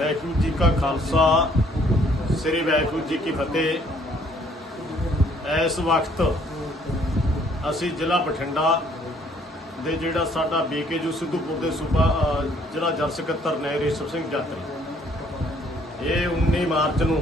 ਵਾਹਿਗੁਰੂ ਜੀ ਕਾ ਖਾਲਸਾ, ਸ੍ਰੀ ਵਾਹਿਗੁਰੂ ਜੀ ਕੀ ਫਤਿਹ। ਇਸ ਵਕਤ ਅਸੀਂ ਜ਼ਿਲ੍ਹਾ ਬਠਿੰਡਾ ਦੇ ਜਿਹੜਾ ਸਾਡਾ ਬੀਕੇਯੂ ਸਿੱਧੂਪੁਰ ਦੇ ਸੂਬਾ ਜ਼ਿਲ੍ਹਾ ਜਨ ਸਕੱਤਰ ਨੇ ਰੇਸ਼ਮ ਸਿੰਘ ਜਾਤਰੀ। ਇਹ 19 ਮਾਰਚ ਨੂੰ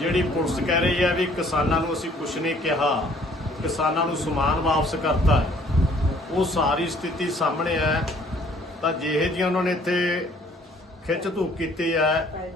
ਜਿਹੜੀ ਪੁਲਿਸ ਕਹਿ ਰਹੀ ਹੈ ਵੀ ਕਿਸਾਨਾਂ ਨੂੰ ਅਸੀਂ ਕੁਝ ਨਹੀਂ ਕਿਹਾ, ਕਿਸਾਨਾਂ ਨੂੰ ਸਮਾਨ ਵਾਪਸ ਕਰਤਾ ਉਹ ਸਾਰੀ ਸਥਿਤੀ ਸਾਹਮਣੇ ਹੈ। ਤਾਂ ਜਿਹੇ ਜਿਹੀਆਂ ਉਹਨਾਂ ਨੇ ਇੱਥੇ ਖਿੱਚ ਧੂਕ ਕੀਤੀ ਹੈ।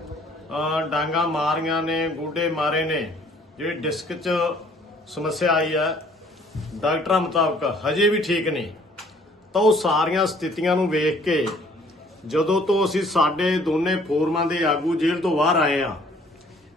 ਅ, ਡਾਂਗਾ ਮਾਰੀਆਂ ਨੇ ਗੋਡੇ ਮਾਰੇ ਨੇ। ਜਿਹੜੀ ਡਿਸਕ 'ਚ ਸਮੱਸਿਆ ਆਈ ਹੈ ਡਾਕਟਰਾਂ ਮੁਤਾਬਕ ਹਜੇ ਵੀ ਠੀਕ ਨਹੀਂ। ਤਾਂ ਉਹ ਸਾਰੀਆਂ ਸਥਿਤੀਆਂ ਨੂੰ ਵੇਖ ਕੇ ਜਦੋਂ ਤੋਂ ਅਸੀਂ ਸਾਡੇ ਦੋਨੇ ਫੋਰਮਾਂ ਦੇ ਆਗੂ ਜੇਲ੍ਹ ਤੋਂ ਬਾਹਰ ਆਏ ਆ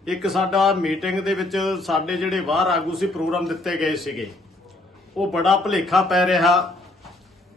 ਇੱਕ ਸਾਡਾ ਮੀਟਿੰਗ ਦੇ ਵਿੱਚ ਸਾਡੇ ਜਿਹੜੇ ਬਾਹਰ ਆਗੂ ਸੀ ਪ੍ਰੋਗਰਾਮ ਦਿੱਤੇ ਗਏ ਸੀਗੇ। ਉਹ ਬੜਾ ਭੁਲੇਖਾ ਪੈ ਰਿਹਾ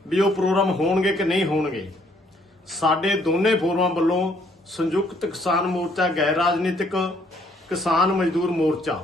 ਵੀ ਉਹ ਪ੍ਰੋਗਰਾਮ ਹੋਣਗੇ ਕਿ ਨਹੀਂ ਹੋਣਗੇ। ਸਾਡੇ ਦੋਨੇ ਫੋਰਮਾਂ ਵੱਲੋਂ ਸੰਯੁਕਤ ਕਿਸਾਨ ਮੋਰਚਾ ਗੈਰ ਰਾਜਨੀਤਿਕ ਕਿਸਾਨ ਮਜ਼ਦੂਰ ਮੋਰਚਾ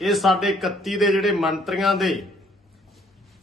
ਇਹ ਸਾਡੇ 31 ਦੇ ਜਿਹੜੇ ਮੰਤਰੀਆਂ ਦੇ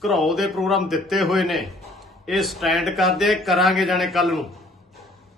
ਘਰਾਓ ਦੇ ਪ੍ਰੋਗਰਾਮ ਦਿੱਤੇ ਹੋਏ ਨੇ ਇਹ ਸਟੈਂਡ ਕਰਦੇ ਆ, ਕਰਾਂਗੇ ਜਾਣੇ ਕੱਲ ਨੂੰ।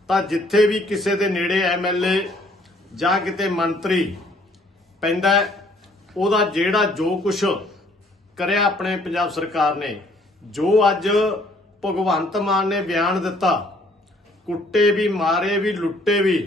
ਤਾਂ ਜਿੱਥੇ ਵੀ ਕਿਸੇ ਦੇ ਨੇੜੇ ਐਮਐਲਏ ਜਾਂ ਕਿਤੇ ਮੰਤਰੀ ਪੈਂਦਾ ਉਹਦਾ ਜਿਹੜਾ ਜੋ ਕੁਛ ਕਰਿਆ ਆਪਣੇ ਪੰਜਾਬ ਸਰਕਾਰ ਨੇ ਜੋ ਅੱਜ ਭਗਵੰਤ ਮਾਨ ਨੇ ਬਿਆਨ ਦਿੱਤਾ ਕੁੱਟੇ ਵੀ ਮਾਰੇ ਵੀ ਲੁੱਟੇ ਵੀ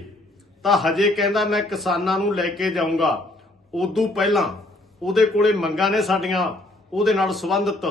ਤਾਂ ਹਜੇ ਕਹਿੰਦਾ ਮੈਂ ਕਿਸਾਨਾਂ ਨੂੰ ਲੈ ਕੇ ਜਾਊਂਗਾ। ਉਦੋਂ ਪਹਿਲਾਂ ਉਹਦੇ ਕੋਲੇ ਮੰਗਾਂ ਨੇ ਸਾਡੀਆਂ ਉਹਦੇ ਨਾਲ ਸੰਬੰਧਿਤ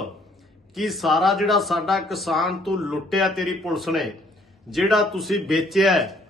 ਕਿ ਸਾਰਾ ਜਿਹੜਾ ਸਾਡਾ ਕਿਸਾਨ ਤੋਂ ਲੁੱਟਿਆ ਤੇਰੀ ਪੁਲਿਸ ਨੇ ਜਿਹੜਾ ਤੁਸੀਂ ਵੇਚਿਆ ਹੈ,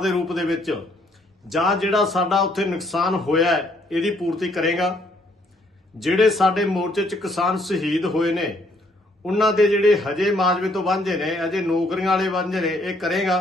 ਦੇ ਰੂਪ ਦੇ ਵਿੱਚ ਜਾਂ ਜਿਹੜਾ ਸਾਡਾ ਉੱਥੇ ਨੁਕਸਾਨ ਹੋਇਆ ਇਹਦੀ ਪੂਰਤੀ ਕਰੇਗਾ। ਜਿਹੜੇ ਸਾਡੇ ਮੋਰਚੇ 'ਚ ਕਿਸਾਨ ਸ਼ਹੀਦ ਹੋਏ ਨੇ ਉਹਨਾਂ ਦੇ ਜਿਹੜੇ ਹਜੇ ਮਾਜਵੇ ਤੋਂ ਵਾਂਝੇ ਨੇ ਅਜੇ ਨੌਕਰੀਆਂ ਵਾਲੇ ਵਾਂਝੇ ਨੇ, ਇਹ ਕਰੇਗਾ,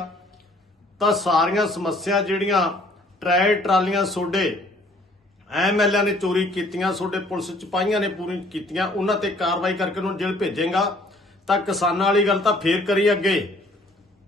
ਤਾਂ ਸਾਰੀਆਂ ਸਮੱਸਿਆ ਜਿਹੜੀਆਂ ਟਰੈ ਟਰਾਲੀਆਂ ਸੋਡੇ ਐਮਐਲਏ ਨੇ ਚੋਰੀ ਕੀਤੀਆਂ ਤੁਹਾਡੇ ਪੁਲਿਸ ਚਪਾਈਆਂ ਨੇ ਪੂਰੀ ਕੀਤੀਆਂ, ਉਹਨਾਂ ਤੇ ਕਾਰਵਾਈ ਕਰਕੇ ਉਹਨੂੰ ਜੇਲ੍ਹ ਭੇਜੇਗਾ, ਤਾਂ ਕਿਸਾਨਾਂ ਵਾਲੀ ਗੱਲ ਤਾਂ ਫੇਰ ਕਰੀ ਅੱਗੇ,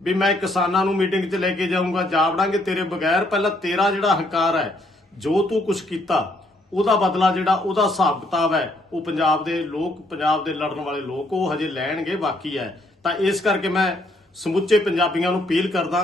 ਵੀ ਮੈਂ ਕਿਸਾਨਾਂ ਨੂੰ ਮੀਟਿੰਗ 'ਚ ਲੈ ਕੇ ਜਾਊਂਗਾ ਜਾਵੜਾਂਗੇ ਤੇਰੇ ਬਗੈਰ, ਪਹਿਲਾਂ ਤੇਰਾ ਜਿਹੜਾ ਹੰਕਾਰ ਹੈ, ਜੋ ਤੂੰ ਕੁਝ ਕੀਤਾ ਉਹਦਾ ਬਦਲਾ ਜਿਹੜਾ ਉਹਦਾ ਹਿਸਾਬ ਕਿਤਾਬ ਹੈ, ਉਹ ਪੰਜਾਬ ਦੇ ਲੋਕ, ਪੰਜਾਬ ਦੇ ਲੜਨ ਵਾਲੇ ਲੋਕ, ਉਹ ਹਜੇ ਲੈਣਗੇ, ਬਾਕੀ ਹੈ। ਤਾਂ ਇਸ ਕਰਕੇ ਮੈਂ ਸਮੁੱਚੇ ਪੰਜਾਬੀਆਂ ਨੂੰ ਅਪੀਲ ਕਰਦਾ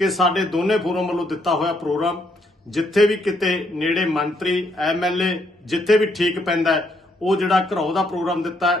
ਕਿ ਸਾਡੇ ਦੋਨੇ ਫੋਰਮ ਵੱਲੋਂ ਦਿੱਤਾ ਹੋਇਆ ਪ੍ਰੋਗਰਾਮ, ਜਿੱਥੇ ਵੀ ਕਿਤੇ ਨੇੜੇ ਮੰਤਰੀ ਐਮਐਲਏ ਜਿੱਥੇ ਵੀ ਠੀਕ ਪੈਂਦਾ ਉਹ ਜਿਹੜਾ ਘਰੋਂ ਦਾ ਪ੍ਰੋਗਰਾਮ ਦਿੱਤਾ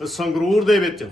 ਸੰਗਰੂਰ ਦੇ ਵਿੱਚ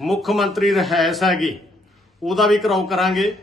ਮੁੱਖ ਮੰਤਰੀ ਰਹਿਸ ਹੈਗੀ, ਉਹਦਾ ਵੀ ਘਰੋਂ ਕਰਾਂਗੇ।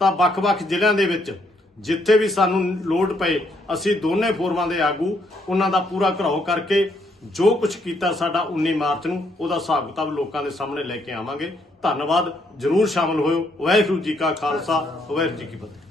ਤਾਂ ਵੱਖ-ਵੱਖ ਜ਼ਿਲ੍ਹਿਆਂ ਦੇ ਵਿੱਚ ਜਿੱਥੇ ਵੀ ਸਾਨੂੰ ਲੋੜ ਪਏ, ਅਸੀਂ ਦੋਨੇ ਫੋਰਮਾਂ ਦੇ ਆਗੂ, ਉਹਨਾਂ ਦਾ ਪੂਰਾ ਘਰਾਓ ਕਰਕੇ ਜੋ ਕੁਝ ਕੀਤਾ ਸਾਡਾ 19 ਮਾਰਚ ਨੂੰ, ਉਹਦਾ ਹਿਸਾਬ ਕਿਤਾਬ ਲੋਕਾਂ ਦੇ ਸਾਹਮਣੇ ਲੈ ਕੇ ਆਵਾਂਗੇ। ਧੰਨਵਾਦ, ਜਰੂਰ ਸ਼ਾਮਲ ਹੋਇਓ। ਵਾਹਿਗੁਰੂ ਜੀ ਕਾ ਖਾਲਸਾ, ਵਾਹਿਗੁਰੂ ਜੀ ਕੀ ਫਤਿਹ।